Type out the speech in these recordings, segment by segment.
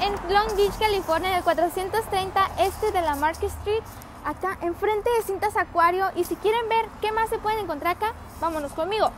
en Long Beach, California, en el 430 este de la Market Street, acá enfrente de Cintas Acuario. Y si quieren ver qué más se pueden encontrar acá, vámonos conmigo.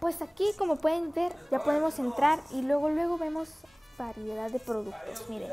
Pues aquí, como pueden ver, ya podemos entrar y luego luego vemos variedad de productos. Miren.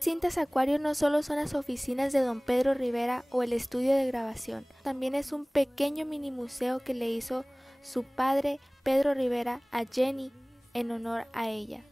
Cintas Acuario no solo son las oficinas de don Pedro Rivera o el estudio de grabación, también es un pequeño mini museo que le hizo su padre Pedro Rivera a Jenny en honor a ella.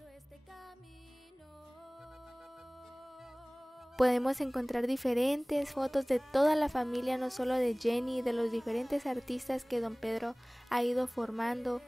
Podemos encontrar diferentes fotos de toda la familia, no solo de Jenny, de los diferentes artistas que don Pedro ha ido formando.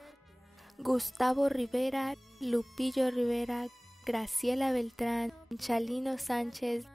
Gustavo Rivera, Lupillo Rivera, Graciela Beltrán, Chalino Sánchez.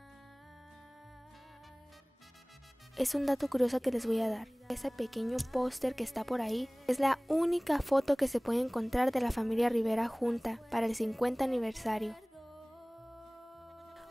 Es un dato curioso que les voy a dar. Ese pequeño póster que está por ahí es la única foto que se puede encontrar de la familia Rivera junta para el 50 aniversario.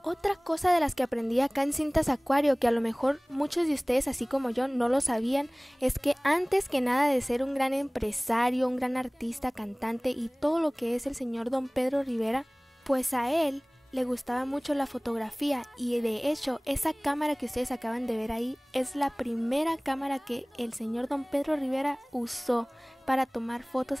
Otra cosa de las que aprendí acá en Cintas Acuario, que a lo mejor muchos de ustedes, así como yo, no lo sabían, es que antes que nada de ser un gran empresario, un gran artista, cantante y todo lo que es el señor don Pedro Rivera, pues a él le gustaba mucho la fotografía y de hecho esa cámara que ustedes acaban de ver ahí es la primera cámara que el señor don Pedro Rivera usó para tomar fotos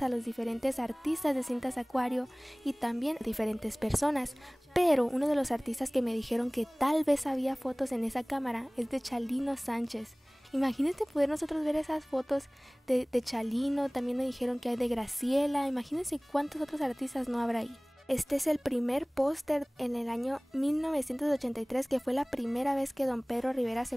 a los diferentes artistas de cintas acuario y también a diferentes personas. Pero uno de los artistas que me dijeron que tal vez había fotos en esa cámara es de Chalino Sánchez. Imagínense poder nosotros ver esas fotos de, de Chalino, también me dijeron que hay de Graciela, imagínense cuántos otros artistas no habrá ahí. Este es el primer póster en el año 1983 que fue la primera vez que don Pedro Rivera se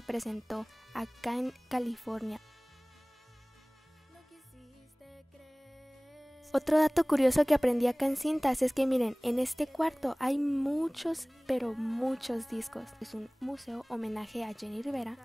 presentó acá en California. Otro dato curioso que aprendí acá en cintas es que miren, en este cuarto hay muchos, pero muchos discos. Es un museo homenaje a Jenny Rivera.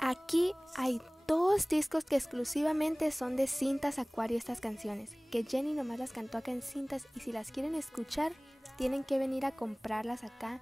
Aquí hay dos discos que exclusivamente son de cintas Acuario estas canciones, que Jenny nomás las cantó acá en cintas y si las quieren escuchar tienen que venir a comprarlas acá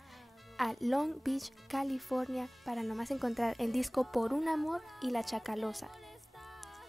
a Long Beach, California para nomás encontrar el disco Por un Amor y La Chacalosa.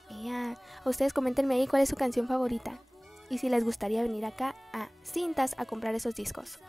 Yeah. Ustedes comentenme ahí cuál es su canción favorita y si les gustaría venir acá a cintas a comprar esos discos.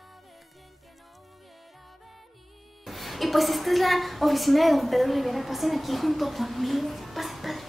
Y pues esta es la oficina de don Pedro Rivera. Pasen aquí junto conmigo. Pasen, pasen,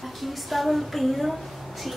pasen. Aquí está don Pedro. Si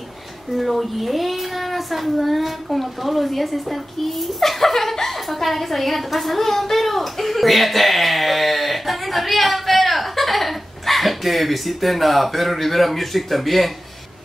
lo llegan a saludar, como todos los días está aquí. Ojalá que se lo lleguen a topar. ¡Saluda, don Pedro! ¡Ríete! También sonríe, don Pedro. que visiten a Pedro Rivera Music también.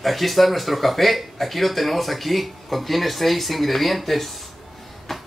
Aquí está nuestro café. Aquí lo tenemos aquí. Contiene seis ingredientes.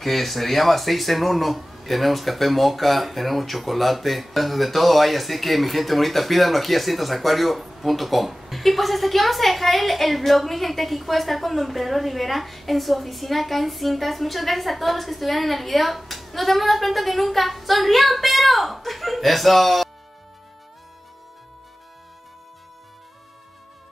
Que se llama 6 en 1 tenemos café moca, tenemos chocolate, de todo hay, así que mi gente bonita, pídanlo aquí a cintasacuario.com. Y pues hasta aquí vamos a dejar el, el vlog, mi gente, aquí puede estar con don Pedro Rivera en su oficina acá en Cintas. Muchas gracias a todos los que estuvieron en el video. Nos vemos más pronto que nunca. ¡Sonrían, Pedro! ¡Eso!